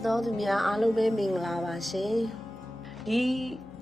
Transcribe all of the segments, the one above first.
စ်တော်သူများအားလုံးပဲမင်္ဂလာပါရှင်ဒီ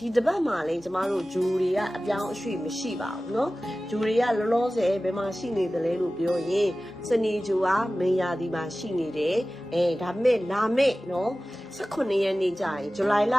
ဒီတပတ်မှာလေကျမတို့ဂျူတွေကအပြောင်းအရွှေ့မရှိပါဘူးเนาะဂျူတွေကလောလောဆယ်ဘယ်မှာရှိနေသလဲလို့ပြောရင်စနေဂျူကမင်ယာဒီမှာရှိနေတယ်အဲဒါပေမဲ့လာမဲ့เนาะ18ရက်နေ့ကြာရင်ဇူလိုင်လ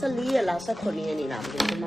14ရက်လား18ရက်နေ့လားမသိဘူးကျမ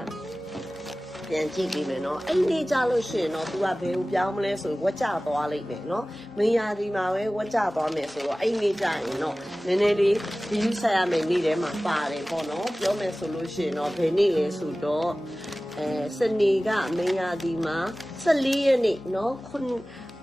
ပြန်ကြည့်ပြီးမယ်နော်အဲ့ဒီကြလို့ရှိရင်တော့ तू ကဘယ်ကိုပြောင်းမလဲဆိုဝက်ကြသွားလိမ့်မယ်နော်မင်းရာဒီမှာပဲဝက်ကြသွားမယ်ဆိုတော့အဲ့ဒီကြရင်တော့နည်းနည်းလေးဒီယူဆက်ရမယ်နေ့ထဲမှာပါတယ်ပေါ့နော်ပြောမယ်ဆိုလို့ရှိရင်တော့ဘယ်နေ့လဲဆိုတော့အဲစနေကမင်းရာဒီမှာ14ရက်နေ့နော်ခု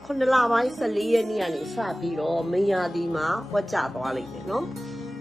ခုနလပိုင်း14ရက်နေ့ကနေစပြီးတော့မင်းရာဒီမှာဝက်ကြသွားလိမ့်မယ်နော်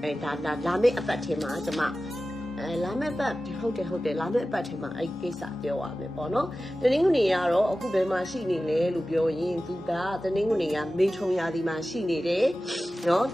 အဲဒါဒါလာမယ့်အပတ်ထဲမှာကျွန်မ အဲလာမယ့်ပတ်ဟုတ်တယ်ဟုတ်တယ်လာမယ့်ပတ်ထဲမှာအဲ့ကိစ္စပြောရမယ်ပေါ့နော်တနင်္ဂနွေကတော့အခုဘယ်မှာရှိနေလဲလို့ပြောရင်သူကတနင်္ဂနွေကမေထုံရာသီမှာရှိနေတယ်နော်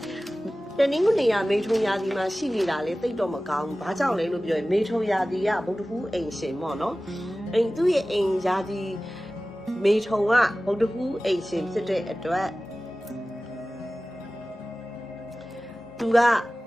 တနင်္ဂနွေကမေထုံရာသီမှာရှိနေတာလေတိတ်တော့မကောင်းဘူးဘာကြောင့်လဲလို့ပြောရင်မေထုံရာသီကဗုဒ္ဓဟူးအိမ်ရှင်ပေါ့နော်အိမ်သူ့ရဲ့အိမ်ရာသီမေထုံကဗုဒ္ဓဟူးအိမ်ရှင်ဖြစ်တဲ့အတွက်သူက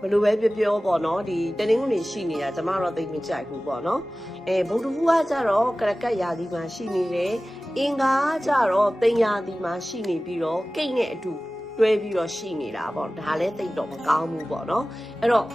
ဘယ်လိုပဲပြောပြောပေါ့နော်ဒီတနင်္ဂနွေရှိနေတာကျမတော့သိမကြိုက်ဘူးပေါ့နော်အဲဗုဒ္ဓဟူးကကြတော့ကရကတ်ရာသီမှာရှိနေတယ်အင်္ဂါကကြတော့တင်ရာသီမှာရှိနေပြီးတော့ကိတ်နဲ့အတူတွဲပြီးတော့ရှိနေတာပေါ့ဒါလည်းသိတော့မကောင်းဘူးပေါ့နော်အဲ့တော့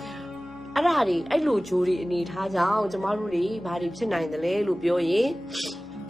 အဲ့ဒါတွေအဲ့လိုဂျိုးတွေအနေထားကြောင့်ကျမတို့တွေဘာတွေဖြစ်နိုင်တယ်လဲလို့ပြောရင်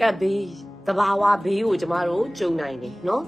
ကတ်ဘေးတဘာဝဘေးကိုကျမတို့ကြုံနိုင်တယ်နော်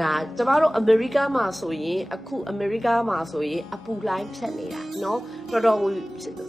ဒါကျမတို့အမေရိကမှာဆိုရင်အခုအမေရိကမှာဆိုရင်အပူလိုင်းဖြတ်နေတာเนาะတော်တော်ကို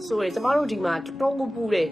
ဆိုရင်ကျမတို့ဒီမှာတော်တော်ကိုပူတယ်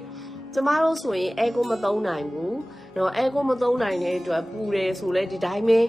ကျမတို့ဆိုရင်အဲကိုမသုံးနိုင်ဘူးเนาะအဲကိုမသုံးနိုင်တဲ့အတွက်ပူတယ်ဆိုလဲဒီတိုင်းပဲ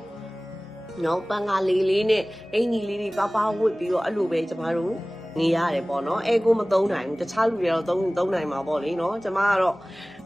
เนาะပန်ကားလေးလေးနဲ့အင်ကြီးလေးတွေပါပါဝတ်ပြီးတော့အဲ့လိုပဲကျမတို့ နေရတယ်ပေါ့နော်အဲကိုမသုံးနိုင်ဘူးတခြားလူတွေတော့သုံးသုံးနိုင်မှာပေါ့လေနော်ကျမကတော့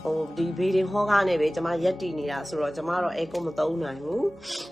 ဟိုဒီဘေးဒင်ဟောကားနဲ့ပဲကျမရက်တည်နေတာဆိုတော့ကျမတော့အဲကိုမသုံးနိုင်ဘူး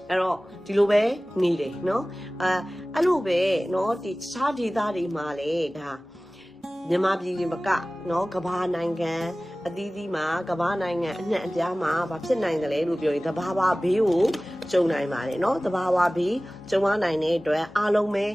အဲ့တော့ဒီလိုပဲနေတယ်နော်အဲအဲ့လိုပဲနော်ဒီတခြားဒေသတွေမှာလည်းဒါ မြန်မာပြည်ရင်မကနော်ကဘာနိုင်ငံအသီးသီးမှာကဘာနိုင်ငံအနှံ့အပြားမှာဘာဖြစ်နိုင်တယ်လဲလို့ပြောရင်သဘာဝဘေးကိုကြုံနိုင်ပါတယ်နော်သဘာဝဘေးကြုံရနိုင်တဲ့အတွက်အားလုံးပဲ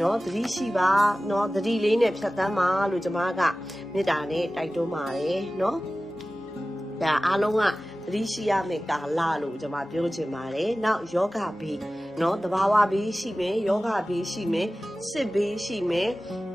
နော်သတိရှိပါနော်သတိလေးနဲ့ဖြတ်သန်းပါလို့ကျွန်မကမေတ္တာနဲ့တိုက်တွန်းပါတယ်နော်ဒါအားလုံးက သတိရှိရမယ့်ကာလလို့ကျွန်မပြောချင်ပါတယ်။နောက်ယောဂဘေးနော်တဘာဝဘေးရှိမယ်ယောဂဘေးရှိမယ်စစ်ဘေးရှိမယ်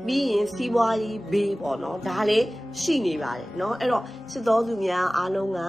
ပြီးရင်စီးပွားရေးဘေးပေါ့နော်ဒါလည်းရှိနေပါတယ်နော်အဲ့တော့စစ်တော်သူများအားလုံးက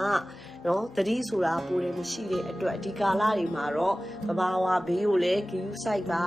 နော်သတိဆိုတာပိုတယ်မရှိတဲ့အတွက်ဒီကာလတွေမှာတော့တဘာဝဘေးကိုလည်းဂရုစိုက်ပါ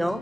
နော်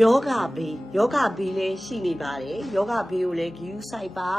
ယောဂဘေးယောဂဘေးလည်းရှိနေပါတယ်ယောဂဘေးကိုလည်းဂရုစိုက်ပါ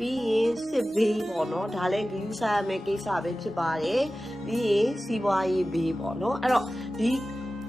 ပြီးရင်စစ်ဘေးပေါ့နော်ဒါလည်းဂယူဆိုင်ရမယ့်ကိစ္စပဲဖြစ်ပါတယ်ပြီးရင်စီးပွားရေးဘေးပေါ့နော်အဲ့တော့ဒီ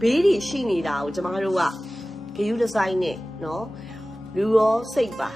ဘေးတွေရှိနေတာကိုကျမတို့ကဂယူဒီဇိုင်းနဲ့နော်လူရောစိတ်ပါ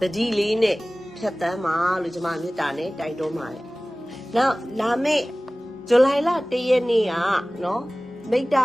တတိလေးနဲ့ဖြတ်တန်းပါလို့ကျွန်မမေတ္တာနဲ့တိုက်တွန်းပါတယ်။နောက်လာမယ့်ဇူလိုင်လ၁ရက်နေ့ကနော်မိတ္တ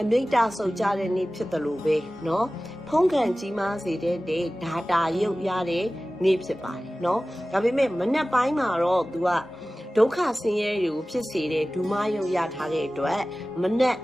အမိတ္တစုပ်ကြတဲ့နေ့ဖြစ်တယ်လို့ပဲနော်ဖုံးကန်ကြီးမားစေတဲ့ဓာတာရုပ်ရတဲ့နေ့ဖြစ်ပါတယ်နော်ဒါပေမဲ့မနက်ပိုင်းမှာတော့ तू ကဒုက္ခဆင်းရဲတွေကိုဖြစ်စေတဲ့ဒုမယုတ်ရထားတဲ့အတွက်မနက်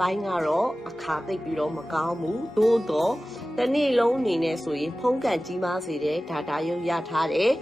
ပိုင်းကတော့အခါသိပ်ပြီးတော့မကောင်းဘူးသို့တော့တနေ့လုံးအနေနဲ့ဆိုရင်ဖုံးကန်ကြီးမားစေတဲ့ data ရုပ်ရထားတယ်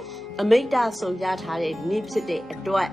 အမိတ်တဆိုရထားတဲ့နေ့ဖြစ်တဲ့အတွက်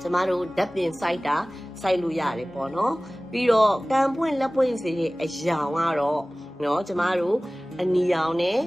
ကျမတို့ဓာတ်ပင် site တာစိုက်လို့ရတယ်ပေါ့နော်ပြီးတော့ကံပွင့်လက်ပွင့်စေတဲ့အယောင်ကတော့เนาะကျမတို့အနီရောင်နဲ့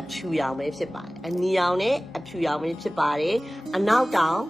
အဖြူရောင်ပဲဖြစ်ပါတယ်အနီရောင်နဲ့အဖြူရောင်ပဲဖြစ်ပါတယ်အနောက်တောင်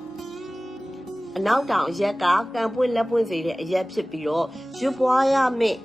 အနောက်တောင်အရက်ကကံပွင့်လက်ပွင့်စေတဲ့အရက်ဖြစ်ပြီးတော့ရွပွားရမယ့်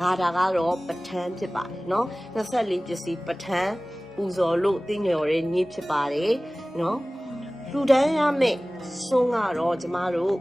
ဂါတာကတော့ပထန်းဖြစ်ပါတယ်เนาะ24ပစ္စည်းပထန်းပူဇော်လို့သိညော်တဲ့နေ့ဖြစ်ပါတယ်เนาะ လှူဒန်းရမယ့်စွန်းကတော့ကျမတို့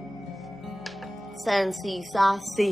စံစီစားစီ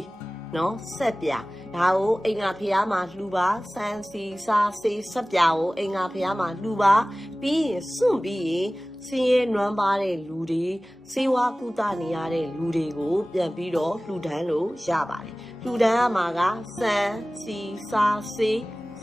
နော်ဆက်ပြဒါကိုအင်္ဂါဖျားမှာလှူပါစံစီစားစီဆက်ပြကိုအင်္ဂါဖျားမှာလှူပါပြီးရင်စွန့်ပြီးရင်ဆင်းရဲနွမ်းပါတဲ့လူတွေစေဝါကုသနေရတဲ့လူတွေကိုပြန်ပြီးတော့လှူဒန်းလို့ရပါတယ်လှူဒန်းရမှာကစံစီစားစီ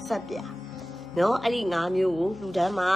ဆက်ပြနော်အဲ့ဒီ၅မျိုးကိုလှူဒန်းမှာ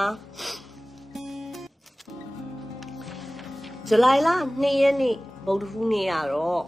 ဇူလိုင်လ2ရက်နေ့ဗုဒ္ဓဟူးနေ့ကတော့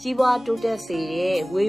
ကြီးပွားတိုးတက်စေတဲ့ဝေ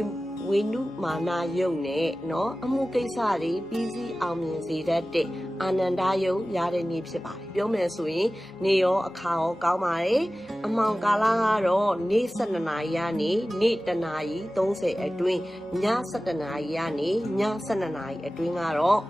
ဝိနုမာနာယုံနဲ့เนาะအမှုကိစ္စတွေပြီးစီးအောင်မြင်စေတတ်တဲ့အာနန္ဒယုံရတဲ့နေ့ဖြစ်ပါတယ်ပြောမယ်ဆိုရင်နေရောအခါရောကောင်းပါတယ်အမောင်ကာလကတော့နေ့12နာရီကနေနေ့တနာရီ30အတွင်းည7နာရီကနေည12နာရီအတွင်းကတော့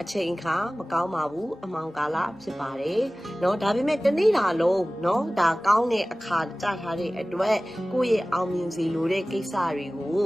အချိန်ခါမကောင်းပါဘူးအမောင်ကာလဖြစ်ပါတယ်เนาะဒါပေမဲ့တနေ့တာလုံးเนาะဒါကောင်းတဲ့အခါကြထားတဲ့အတွက်ကိုယ့်ရဲ့အောင်မြင်စီလိုတဲ့ကိစ္စတွေကို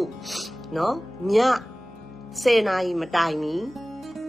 เนาะည10နာရီမတိုင်မီ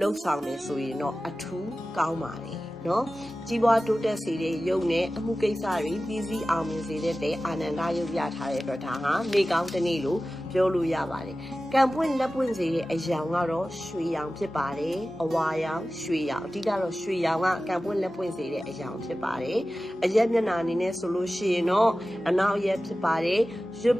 လှုပ်ဆောင်နေဆိုရင်တော့အထူးကောင်းပါတယ် နော်ကြီးပွားတိုးတက်စေတဲ့ရုပ်နဲ့အမှုကိစ္စတွေပြီးစီးအောင်မြင်စေတဲ့တဲ့အာနန္ဒရုပ်ပြထားတဲ့အတွက်ဒါဟာနေကောင်းတစ်နေ့လို့ပြောလို့ရပါတယ်ကံပွင့်လက်ပွင့်စေတဲ့အရာကတော့ရွှေရောင်ဖြစ်ပါတယ်အဝါရောင်ရွှေရောင်အဓိကတော့ရွှေရောင်ကကံပွင့်လက်ပွင့်စေတဲ့အရာဖြစ်ပါတယ်အရက်မျက်နှာအနေနဲ့ဆိုလို့ရှိရင်တော့အနောက်ရက်ဖြစ်ပါတယ်ရွတ်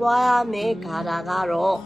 ပွားရမယ်ဂါတာကတော့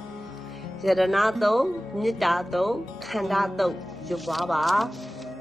ယရနာသုံးမေတ္တာသုံးခန္ဓာသုံးရွတ်ပွားပါ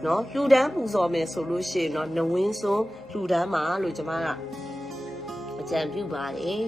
နော်လှူဒန်းပူဇော်မယ်ဆိုလို့ရှိရင်တော့နဝင်းစွန်းလှူဒန်းမှာလို့ကျွန်မကအကြံပြုပါတယ်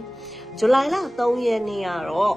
ဇူလိုင်လ3ရက်နေ့ကတော့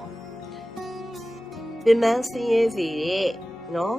ပင်မစင်းရဲစီတဲ့နော်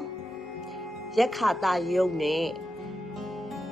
ရက်ခါတာယုံနဲ့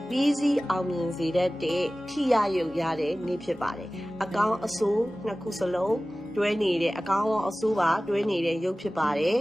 ပြီးစီးအောင်မြင်စေတတ်တဲ့ထိရယုတ်ရတဲ့နေ့ဖြစ်ပါတယ်အကောင်းအဆိုးနှစ်ခုစလုံးတွဲနေတဲ့အကောင်းရောအဆိုးပါတွဲနေတဲ့ရုပ်ဖြစ်ပါတယ်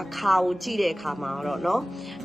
အခါကိုကြည့်တဲ့အခါမှာတော့နော်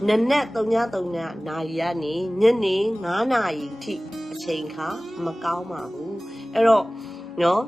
နနက်3:30နာရီကနေညနေ9နာရီထိအချိန်ခါမကောင်းပါဘူးအဲ့တော့နော်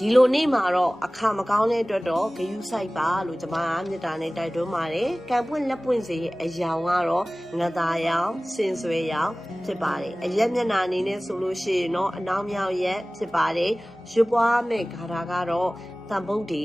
ဒီလိုနေ့မှာတော့အခါမကောင်းတဲ့အတွက်တော့ဂယုစိုက်ပါလို့ကျွန်မကမြတ်တာနဲ့တိုက်တွန်းပါတယ်။ကံပွင့်လက်ပွင့်စေရဲ့အယောင်ကတော့ငသာယောင်စင်ဆွဲယောင်ဖြစ်ပါတယ်။အရက်မျက်နာအနေနဲ့ဆိုလို့ရှိရင်တော့အနောက်မြောက်ရက်ဖြစ်ပါတယ်။ရွပွားမဲ့ဂါရာကတော့ သံဗုဒ္ဓေ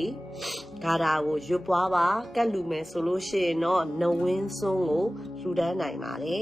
ဂါတာကိုရွတ်ပွားပါကတ်လူမယ်ဆိုလို့ရှိရင်တော့နဝင်းစွန်းကိုလှူဒန်းနိုင်ပါလေ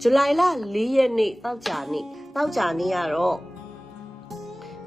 ဇူလိုင်လ၄ရက်နေ့တောက်ကြနေ့တောက်ကြနေ့ကတော့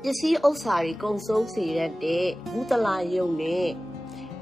ပစ္စည်းဥစ္စာတွေကုန်ဆုံးစေတတ်တဲ့မူတလာယုံနဲ့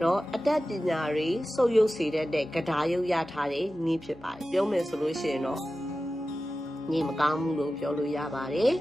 နော်အတတ်ပညာတွေစုပ်ယုပ်စေတတ်တဲ့ကဒါယုတ်ရထားတဲ့နည်းဖြစ်ပါတယ်ပြောမယ်ဆိုလို့ရှိရင်တော့ညီမကောင်းဘူးလို့ပြောလို့ရပါတယ်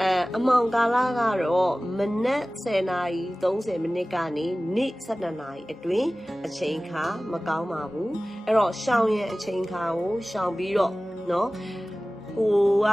အဲအမောင်ကာလကတော့မနက်10နာရီ30မိနစ်ကနေနေ့7နာရီအတွင်းအချိန်ခါမကောင်းပါဘူးအဲ့တော့ရှောင်းရဲ့အချိန်ခါကိုရှောင်းပြီးတော့เนาะဟိုက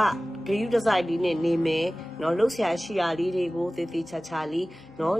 ဂရုတစိုက်လေးနဲ့နေမယ်เนาะလှုပ်ရှားရှိရာလေးတွေကိုတည်တည်ချာချာလေးเนาะ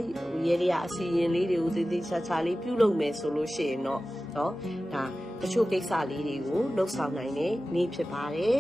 ရဲရအစီရင်လေးတွေကိုတည်တည်ချာချာလေးပြုလုပ်မယ်ဆိုလို့ရှိရင်တော့เนาะဒါတချို့ကိစ္စလေးတွေကိုလှုပ်ဆောင်နိုင်တဲ့နေ့ဖြစ်ပါတယ်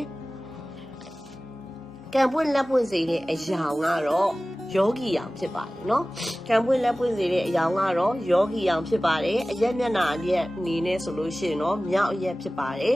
ကံပွင့်လက်ပွင့်စေတဲ့အရာကတော့ယောဂီအောင်ဖြစ်ပါတယ်နော်ကံပွင့်လက်ပွင့်စေတဲ့အရာကတော့ယောဂီအောင်ဖြစ်ပါတယ်အရက်မျက်နာအရက်အနေနဲ့ဆိုလို့ရှိရင်တော့မြောက်အရက်ဖြစ်ပါတယ်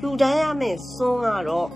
လူတန်းရမယ့်စွန်းကတော့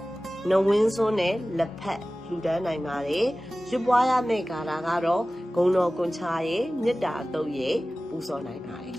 နဝင်းစွန်းနဲ့လက်ဖက်လူတန်းနိုင်ပါတယ်ရွပွားရမယ့်ကာလာကတော့ဂုံတော်ကွန်ချာရဲ့မြစ်တာတုပ်ရဲ့ပူဇော်နိုင်ပါတယ်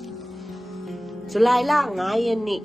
ဇူလိုင်လ9ရက်နေ့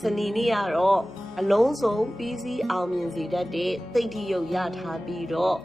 စနေနေ့ကတော့ အလုံးစုံပြီးစီးအောင်မြင်စေတတ်တဲ့သိတ္တိယုတ်ရထားပြီးတော့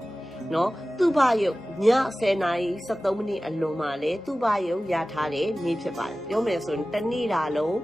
နော်သူ့ဘယုတ်ည10နာရီ73မိနစ်အလွန်မှာလဲသူ့ဘယုတ်ရထားတဲ့နေ့ဖြစ်ပါတယ်ပြောမယ်ဆိုရင်တနေ့တာလုံး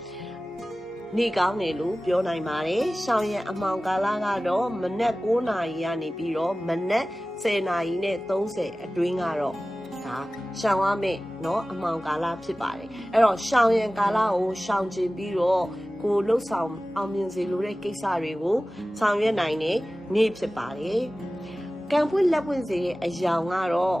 နေကောင်းတယ်လို့ပြောနိုင်ပါတယ်။ရှောင်းရံအမောင်ကာလကတော့မနက်9နာရီကနေပြီးတော့မနက်10နာရီနဲ့30အတွင်းကတော့ ဒါရှောင်းရမယ်เนาะအမောင်ကာလဖြစ်ပါတယ်။အဲ့တော့ရှောင်းရံကာလကိုရှောင်းကျင်ပြီးတော့ကိုလှုပ်ဆောင်အောင်မြင်စေလိုတဲ့ကိစ္စတွေကိုဆောင်ရွက်နိုင်တဲ့နေ့ဖြစ်ပါတယ်။ကံပွင့်လက်ပွင့်စေတဲ့အယောင်ကတော့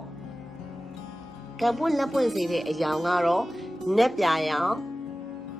ကံပွင့်လက်ပွင့်စေတဲ့အယောင်ကတော့နက်ပြာရောင်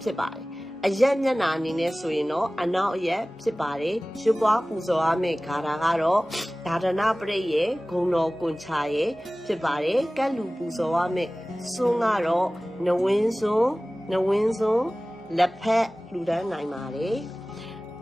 ဖြစ်ပါတယ်အရက်မျက်နှာအနေနဲ့ဆိုရင်တော့အနောက်အရက်ဖြစ်ပါတယ်ရွပွားပူဇော်ရမယ့်ဂါထာကတော့ ဒါဒနာပရိတ်ရဲ့ဂုံတော်ကွန်ချာရဲ့ဖြစ်ပါတယ်ကက်လူပူဇော်ရမယ့်စွန်းကတော့နဝင်းစွန်းနဝင်းစွန်းလက်ဖက်လှူဒန်းနိုင်ပါတယ်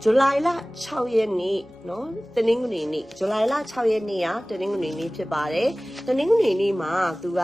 ဇူလိုင်လ6ရက်နေ့เนาะတနင်္ဂနွေနေ့ဇူလိုင်လ6ရက်နေ့ကတနင်္ဂနွေနေ့ဖြစ်ပါတယ်တနင်္ဂနွေနေ့မှာသူက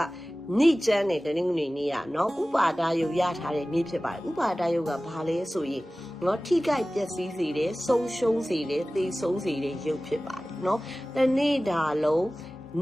ညစ်ချမ်းတဲ့တနင်္ဂနွေနေ့ကနော်ဥပါဒာယုရထားတဲ့နေ့ဖြစ်ပါတယ်ဥပါဒာယုကဘာလဲဆိုရင်နော်ထိခိုက်ပျက်စီးစေတယ်ဆုံးရှုံးစေတယ်သေဆုံးစေတဲ့ယုတ်ဖြစ်ပါတယ်နော်တနေ့ဒါလုံး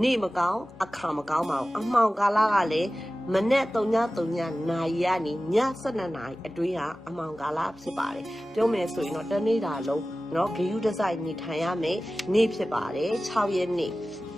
နေ့မကောင်းအခါမကောင်းပါဘူးအမှောင်ကာလကလည်းမနေ့3ည3ညနာရီကနေည7နာရီအတွင်းဟာအမှောင်ကာလဖြစ်ပါတယ်ပြောမယ်ဆိုရင်တော့တနေ့ဒါလုံးနော်ဂေယုဒဆိုင်နေထိုင်ရမယ်နေ့ဖြစ်ပါတယ်6ရက်နေ့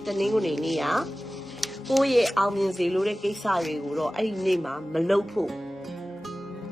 တနင်္ဂနွေနေ့က ကိုယ့်ရဲ့အောင်မြင်စေလိုတဲ့ကိစ္စတွေကိုတော့အဲ့ဒီနေ့မှာမလုပ်ဖို့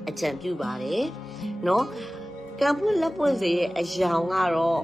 အကြံပြုပါတယ်နော်ကံပွင့်လက်ပွင့်စေရဲ့အယောင်ကတော့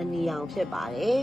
အနီရောင်ဖြစ်ပါတယ်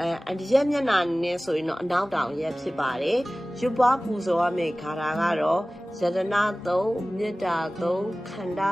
အဲအဒီရက်မျက်နှာနဲ့ဆိုရင်တော့အနောက်တောင်ရက်ဖြစ်ပါတယ်ယူပွားပူဇော်ရမယ့်ခါတာကတော့ယတနာ3မေတ္တာ3ခန္ဓာ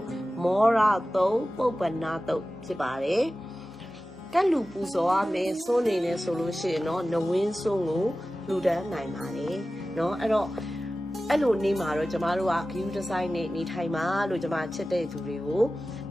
3မောရ3ပုပ္ပနာ3ဖြစ်ပါတယ် ကက်လူပူဇော်ရမယ်စိုးနေနေဆိုလို့ရှိရင်တော့နဝင်းစိုးကိုလူဒန်းနိုင်ပါတယ်เนาะအဲ့တော့အဲ့လိုနေမှာတော့ကျမတို့က view design နဲ့နေထိုင်မှာလို့ကျမချစ်တဲ့သူတွေကို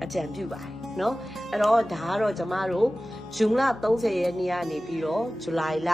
အကြံပြုပါတယ်เนาะအဲ့တော့ဒါကတော့ကျမတို့ဇွန်လ30ရက်နေ့ကနေပြီးတော့ဇူလိုင်လ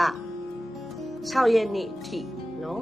6ရက်နေ့အထိเนาะ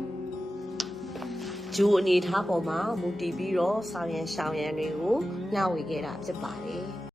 ဂျူအနေထားပေါ်မှာမူတည်ပြီးတော့ဆောင်ရန်ရှောင်ရန်တွေကိုညှဝေခဲ့တာဖြစ်ပါတယ်